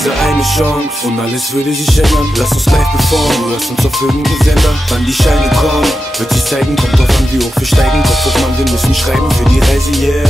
diese eine Chance und alles würde sich ändern. Lass uns live performen, du hörst uns auf irgendeinem Sender. Wann die Scheine kommen, wird sich zeigen, kommt drauf an, wie hoch wir steigen. Kopf hoch, Mann, wir müssen schreiben für die Reise, yeah.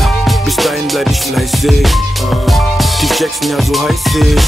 Bis dahin bleib ich fleißig. Steve Jackson, ja, so heiß ich.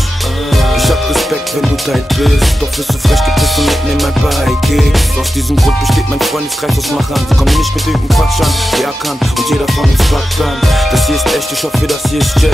Ich hab Respekt, wenn du tight bist. Doch wirst du frech gepisst und mitnehmen ein paar High Kicks. Aus diesem Grund besteht mein Freundeskreis aus Machern. Sie kommen nicht mit irgendeinem Quatsch an. Wer kann und jeder von uns packt an. Das hier ist echt, ich hoffe, das hier ist Jet.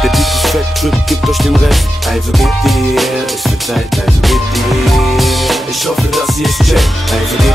Der Beat ist Trip gibt euch den Rest. Also gebt ihr, es wird Zeit, also gebt ihr. Ich hoffe, dass ihr es checkt. Also gebt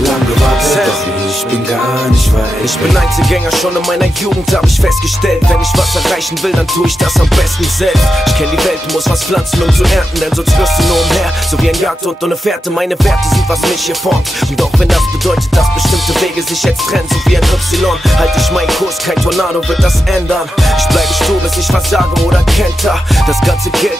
Lang gewartet, doch ich bin gar nicht weit. Ich bin Einzelgänger, schon in meiner Jugend hab ich festgestellt, wenn ich was erreichen will, dann tu ich das am besten selbst. Ich kenn die Welt, muss was pflanzen, um zu ernten, denn sonst wirst du nur umher. So wie ein Jagdhund ohne Fährte, meine Werte sind, was mich hier formt. Und auch wenn das bedeutet, dass bestimmte Wege sich jetzt trennen, so wie ein Y, ich meinen Kurs, kein Tornado wird das ändern. Ich bleibe stur, bis ich versage oder kenter. Das ganze Geld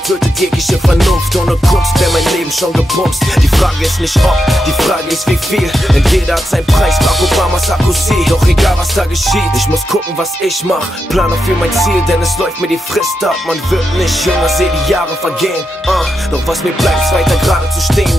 tötet jegliche Vernunft, ohne Kunst wäre mein Leben schon gepumst. Die Frage ist nicht ob, die Frage ist wie viel. Denn jeder hat seinen Preis, Barack Obama, Sarkozy. Doch egal was da geschieht, ich muss gucken, was ich mach. Plane für mein Ziel, denn es läuft mir die Frist ab. Man wird nicht jünger, seh die Jahre vergehen. Uh, doch was mir bleibt, ist weiter gerade zu stehen.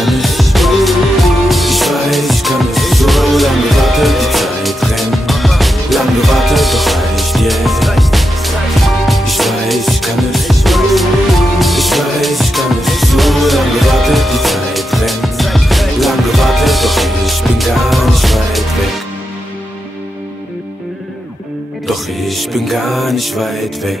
Doch ich bin gar nicht weit weg.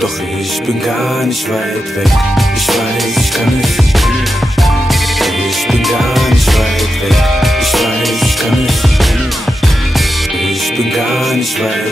Doch ich bin gar nicht weit weg. Ich weiß, ich kann es. Ich bin gar nicht weit weg. Ich weiß, ich kann es. Ich bin gar nicht weit weg.